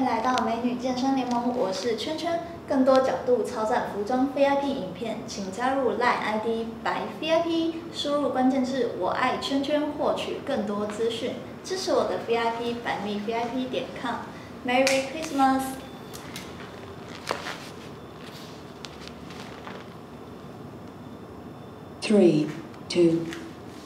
迎来到美女健身联盟，我是圈圈。更多角度超赞服装 VIP 影片，请加入 Line ID 白 VIP，输入关键字“我爱圈圈”获取更多资讯。支持我的 VIP 百密 VIP 点 com，Merry Christmas！Three, two,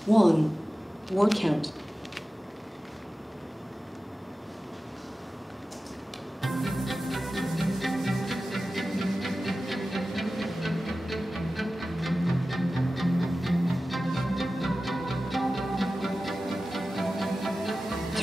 one, workout.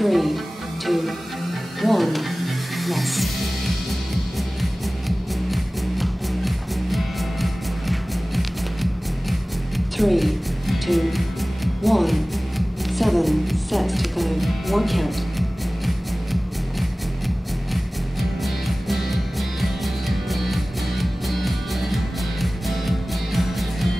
Three, two, one, rest. Three, two, one, seven sets to go. Workout.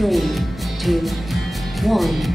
Three, two, one,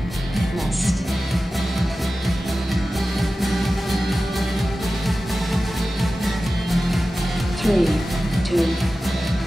rest. Three, two,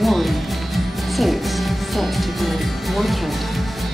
one, six sets to go. Workout.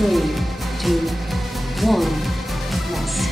Three, two, one, rest.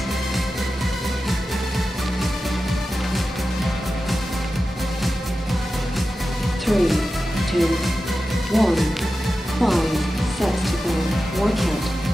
Three, two, one, five sets to go. Workout.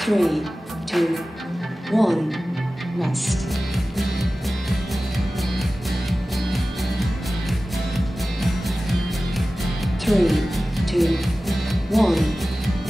Three, two, one, rest. Three, two, one,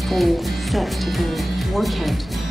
four sets to go. Workout.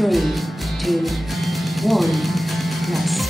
Three, two, one, rest.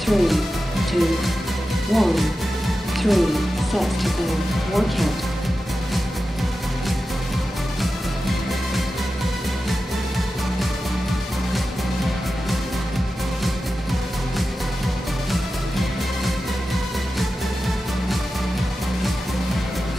Three, two, one, three sets to go. Workout.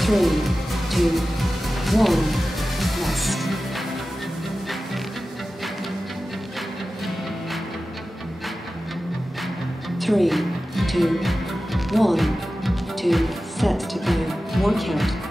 Three, two, one, rest. Three, two, one, two sets to go. Workout.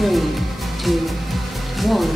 Three, two, one,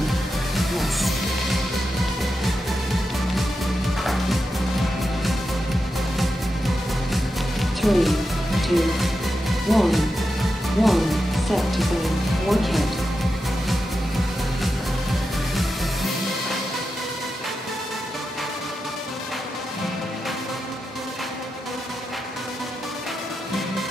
rest. Three, two, one, one set to go. Workout.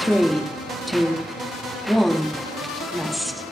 Three, two, one, last。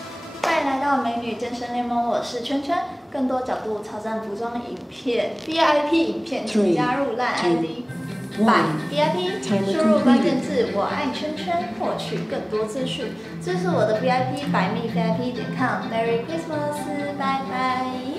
欢迎来到美女健身联盟，我是圈圈，更多角度超赞服装影片，VIP 影片，请加入烂 ID，百 VIP，输入关键字我爱圈圈，获取更多资讯。这是我的 VIP 百蜜 VIP 点 com，Merry Christmas，拜拜。